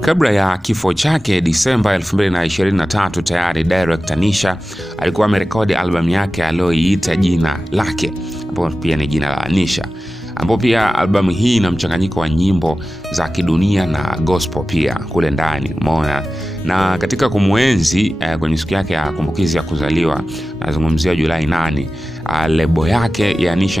Kabla ya kifo chake Disemba 2023, tayari director Nisha alikuwa amerekodi albamu yake aliyoiita jina lake, ambapo pia ni jina la Nisha, ambapo pia albamu hii ina mchanganyiko wa nyimbo za kidunia na gospel pia kule ndani, umeona. Na katika kumwenzi eh, kwenye siku yake ya kumbukizi ya kuzaliwa, nazungumzia Julai 8, uh, lebo yake ya Nisha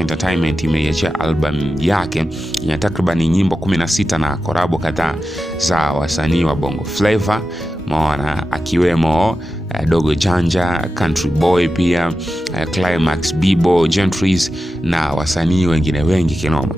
Entertainment imeiachia albamu yake yenye takribani nyimbo 16 na korabo kadhaa za wasanii wa Bongo Flava maona akiwemo uh, Dogo Janja, Country Boy pia uh, Climax, Bibo, Gentries na wasanii wengine wengi kinoma.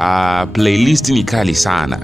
Uh, playlist ni kali sana.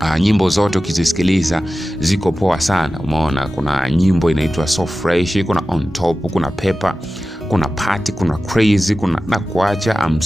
Uh, nyimbo zote ukizisikiliza ziko poa sana, umeona. Kuna nyimbo inaitwa so fresh, kuna on top, kuna pepa, kuna party, kuna crazy, kuna na kuacha am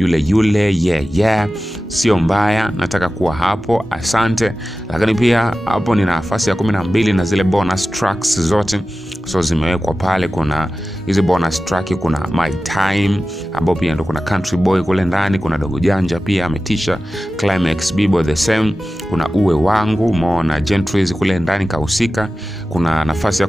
single, yule ye yeah yeah, sio mbaya, nataka kuwa hapo, asante. Lakini pia hapo ni nafasi ya kumi na mbili na zile bonus tracks zote so zimewekwa pale. Kuna hizi bonus track, kuna my time ambao pia ndo kuna country boy kule ndani, kuna dogo janja pia ametisha, climax bibo the same, kuna uwe wangu mona gentries kule ndani kahusika. Kuna nafasi ya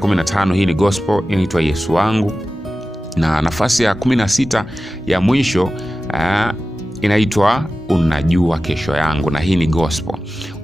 15 hii ni gospel inaitwa Yesu wangu, na nafasi ya 16 ya mwisho uh, inaitwa unajua kesho yangu, na hii ni gospel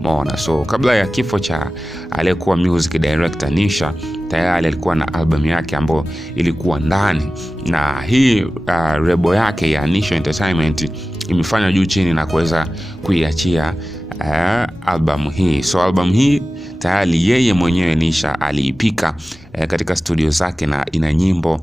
umeona. So kabla ya kifo cha aliyekuwa music director Nisha, tayari alikuwa na albamu yake ambayo ilikuwa ndani, na hii uh, rebo yake ya Nisha Entertainment imefanya juu chini na kuweza kuiachia uh, albamu hii. So albamu hii tayari yeye mwenyewe Nisha aliipika uh, katika studio zake na ina nyimbo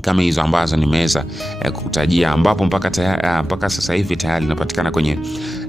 kama hizo ambazo nimeweza eh, kukutajia ambapo mpaka, taya, mpaka sasa hivi tayari inapatikana kwenye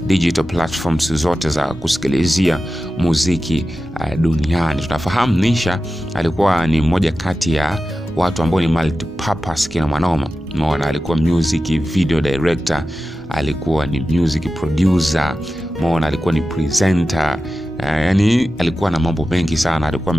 digital platforms zote za kusikilizia muziki uh, duniani. Tunafahamu Nisha alikuwa ni mmoja kati ya watu ambao ni multipurpose kina mwanoma, umeona. Alikuwa music video director, alikuwa ni music producer, umeona, alikuwa ni presenter Uh, yani alikuwa na mambo mengi sana, alikuwa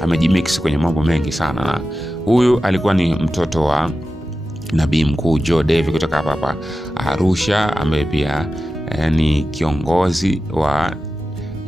amejimix kwenye mambo mengi sana, na huyu alikuwa ni mtoto wa nabii mkuu Joe Devi kutoka hapa hapa Arusha, ambaye pia eh, ni kiongozi wa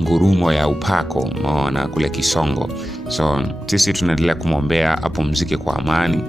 ngurumo ya upako umeona kule Kisongo. So sisi tunaendelea kumwombea apumzike kwa amani.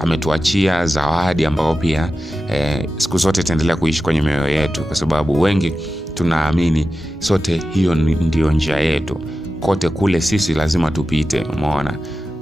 Ametuachia zawadi ambayo pia eh, siku zote itaendelea kuishi kwenye mioyo yetu, kwa sababu wengi tunaamini sote hiyo ndiyo njia yetu, kote kule sisi lazima tupite. Umeona,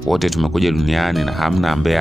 wote tumekuja duniani na hamna ambaye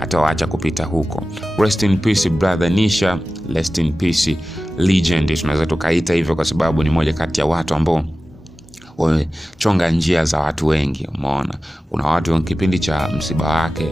atawaacha kupita huko. Rest in peace brother Nisha, rest in peace legend, tunaweza tukaita hivyo kwa sababu ni moja kati ya watu ambao wamechonga njia za watu wengi. Umeona, kuna watu kipindi cha msiba wake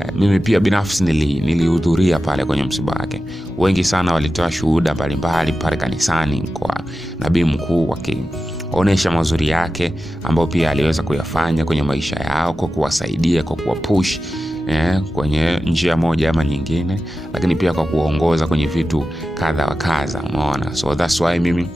eh, mimi pia binafsi nilihudhuria nili pale kwenye msiba wake. Wengi sana walitoa shuhuda mbalimbali pale kanisani kwa nabii mkuu wakionyesha mazuri yake ambayo pia aliweza kuyafanya kwenye maisha yao kwa kuwasaidia, kwa kuwapush eh, kwenye njia moja ama nyingine, lakini pia kwa kuwaongoza kwenye vitu kadha wa kadha. Umeona, so that's why mimi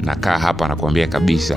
nakaa hapa nakuambia kabisa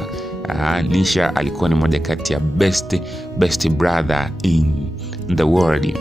Uh, Nisha alikuwa ni moja kati ya best best brother in the world.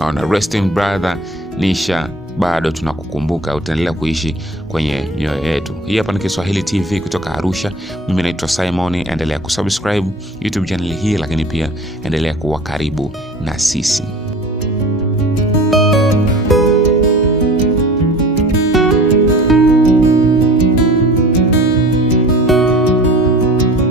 Ona, a resting brother Nisha, bado tunakukumbuka, utaendelea kuishi kwenye mioyo yetu. Hii hapa ni Kiswahili TV kutoka Arusha. Mimi naitwa Simon, endelea kusubscribe YouTube channel hii, lakini pia endelea kuwa karibu na sisi.